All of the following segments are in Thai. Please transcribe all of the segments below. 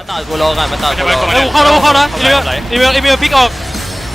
มาต่อกูโลก่อนมาต่อกูโลเอ้ยกูเข้าแล้วกูเข้าแล้วอีเมลอีเมลอีเมลพลิกออก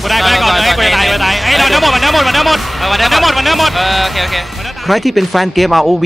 กูได้กูได้ก่อนเลยกูจะตายกูจะตายไอ้ยเราเนื้อหมดมันเนื้อหมดมันเนื้อหมดเออวันมันนี้เนื้อหมดมันเนื้อหมดเออโอเคโอเคมันเนื้อตายใครที่เป็นแฟนเกม ROV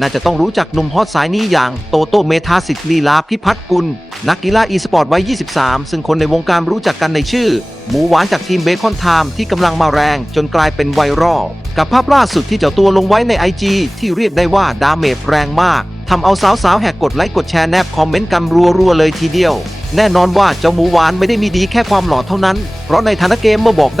น่าจะต้องรู้จักหนุ่มฮอตสายนี้อย่างโตโต้เมธาสิทธิ์ลีลาพิพัฒน์กุล นักกีฬาอีสปอร์ตวัย 23 ซึ่งคนในวงการรู้จักกันในชื่อ หมูหวานจากทีมเบคอนไทม์ที่กำลังมาแรงจนกลายเป็นไวรัลกับภาพล่าสุดที่เจ้าตัวลงไว้ใน IG ที่เรียกได้ว่าดาเมจแรงมาก ทำเอาสาวๆแหกกดไลค์กดแชร์แนบคอมเมนต์กันรัวๆเลยทีเดียว แน่นอนว่าเจ้าหมูหวานไม่ได้มีดีแค่ความหล่อเท่านั้น เพราะในฐานะเกมเมาบอกไ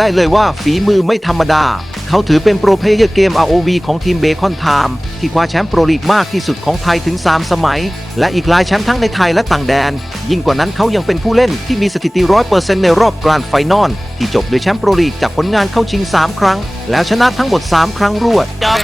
ด้เลยว่าฝีมือไม่ธรรมดา เขาถือเป็นโปรเพลเยอร์เกม ROV ของทีมเบคอนไทม์ที่คว้าแชมป์โปรลีกมากที่สุดของไทยถึง 3 สมัย และอีกหลายแชมป์ทั้งในไทยและต่างแดน ยิ่งกว่านั้นเขายังเป็นผู้เล่นที่มีสถิติ100%ในรอบกรานด์ไฟนอลที่จบด้วยแชมป์โปรลีกจากผลงานเข้าชิง 3 ครั้ง แล้วชนะทั้งหมด 3 ครั้งรวด จบ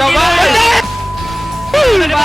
จบไป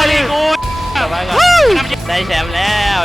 เลยกูจบไปก่อนได้แชมป์แล้ว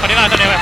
คนนี้ก่อนตัวนี้แบบ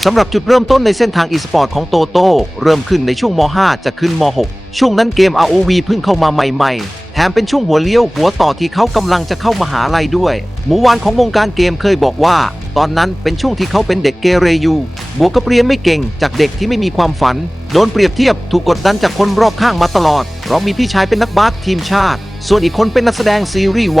สำหรับจุดเริ่มต้นในเส้นทางอีสปอร์ตของโตโต้เริ่มขึ้นในช่วงม .5 จะขึ้นม .6 ช่วงนั้นเกม ROV เพิ่งเข้ามาใหม่ๆ แถมเป็นช่วงหัวเลี้ยวหัวต่อที่เขากำลังจะเข้ามหาลัยด้วย หมูหวานของวงการเกมเคยบอกว่า ตอนนั้นเป็นช่วงที่เขาเป็นเด็กเกเรอยู่ บวกกับเรียนไม่เก่งจากเด็กที่ไม่มีความฝัน โดนเปรียบเทียบถูกกดดันจากคนรอบข้างมาตลอด เพราะมีพี่ชายเป็นนักบาสทีมชาติ ส่วนอีกคนเป็นนักแสดงซีรีส์ว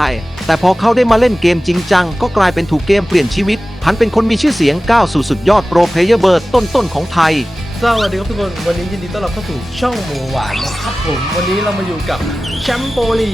ายแต่พอเขาได้มาเล่นเกมจริงจัง ก็กลายเป็นถูกเกมเปลี่ยนชีวิตพันเป็นคนมีชื่อเสียงก้าวสู่สุดยอดโปรเพลเยอร์เบิร์ดต้นๆของไทย สวัสดีครับทุกคน วันนี้ยินดีต้อนรับเข้าสู่ช่องหมูหวานนะครับผม วันนี้เรามาอยู่กับแชมป์โปลี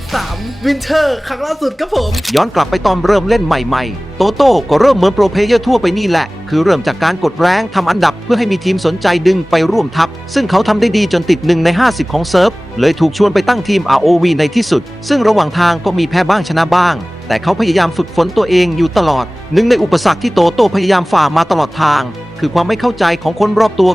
2023 วินเทอร์ครั้งล่าสุดครับผม ย้อนกลับไปตอนเริ่มเล่นใหม่ๆ โตโต้ก็เริ่มเหมือนโปรเพเยอร์ทั่วไปนี่แหละ คือเริ่มจากการกดแรงทำอันดับเพื่อให้มีทีมสนใจดึงไปร่วมทัพ ซึ่งเขาทำได้ดีจนติดหนึ่งใน 50 ของเซิร์ฟ เลยถูกชวนไปตั้งทีม ROV ในที่สุด ซึ่งระหว่างทางก็มีแพ้บ้างชนะบ้าง แต่เขาพยายามฝึกฝนตัวเองอยู่ตลอดหนึ่งในอุปสรรคที่โตโต้พยายามฝ่ามาตลอดทาง คือความไม่เข้าใจของคนรอบตัว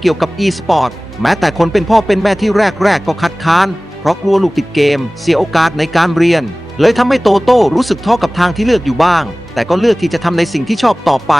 เกี่ยวกับ e-sport แม้แต่คนเป็นพ่อเป็นแม่ที่แรกๆ ก็คัดค้าน เพราะกลัวลูกติดเกม เสียโอกาสในการเรียน เลยทำให้โตโต้รู้สึกท้อกับทางที่เลือกอยู่บ้าง แต่ก็เลือกที่จะทำในสิ่งที่ชอบต่อไป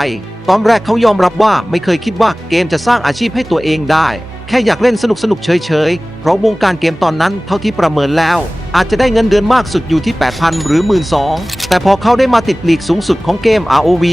ตอนแรกเขายอมรับว่าไม่เคยคิดว่าเกมจะสร้างอาชีพให้ตัวเองได้ แค่อยากเล่นสนุกสนุกๆเฉยๆ เพราะวงการเกมตอนนั้นเท่าที่ประเมินแล้ว อาจจะได้เงินเดือนมากสุดอยู่ที่ 8,000 หรือ 12,000 แต่พอเขาได้มาติดลีกสูงสุดของเกม ROV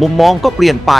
มุมมองก็เปลี่ยนไป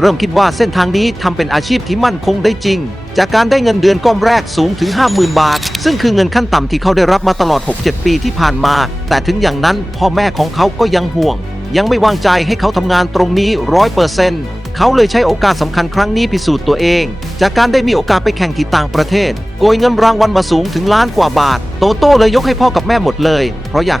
เริ่มคิดว่าเส้นทางนี้ทำเป็นอาชีพที่มั่นคงได้จริง จากการได้เงินเดือนก้อนแรกสูงถึง 50,000 บาท ซึ่งคือเงินขั้นต่ำที่เขาได้รับมาตลอด 6-7 ปีที่ผ่านมา แต่ถึงอย่างนั้นพ่อแม่ของเขาก็ยังห่วงยังไม่วางใจให้เขาทำงานตรงนี้ร้อยเปอร์เซ็นต์ เขาเลยใช้โอกาสสำคัญครั้งนี้พิสูจน์ตัวเอง จากการได้มีโอกาสไปแข่งที่ต่างประเทศ โกยเงินรางวัลมาสูงถึงล้านกว่าบาท โตโต้เลยยกให้พ่อกับแม่หมดเลย เพราะอยาก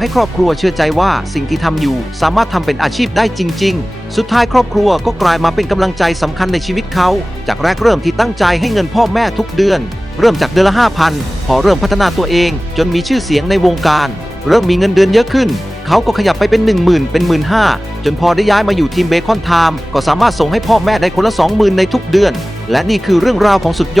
ให้ครอบครัวเชื่อใจว่าสิ่งที่ทำอยู่ สามารถทำเป็นอาชีพได้จริง ๆ สุดท้ายครอบครัวก็กลายมาเป็นกำลังใจสำคัญในชีวิตเขา จากแรกเริ่มที่ตั้งใจให้เงินพ่อแม่ทุกเดือน เริ่มจากเดือนละ5,000พอเริ่มพัฒนาตัวเอง จนมีชื่อเสียงในวงการ เริ่มมีเงินเดือนเยอะขึ้น เขาก็ขยับไปเป็น 1 0,000 เป็น 1 5 0 0 0จนพอได้ย้ายมาอยู่ทีมเบคอนไทม์ก็สามารถส่งให้พ่อแม่ได้คนละ 20,000 ในทุกเดือน และนี่คือเรื่องราวของสุดย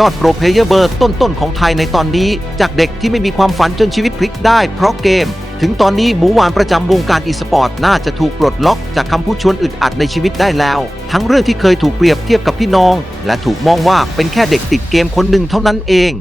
อดโปรเพลเยอร์เบอร์ต้นๆของไทยในตอนนี้ จากเด็กที่ไม่มีความฝันจนชีวิตพลิกได้เพราะเกม ถึงตอนนี้หมูหวานประจำวงการอีสปอร์ตน่าจะถูกปลดล็อกจากคำพูดชวนอึดอัดในชีวิตได้แล้ว ทั้งเรื่องที่เคยถูกเปรียบเทียบกับพี่น้อง และถูกมองว่าเป็นแค่เด็กติดเกมคนหนึ่งเท่านั้นเอง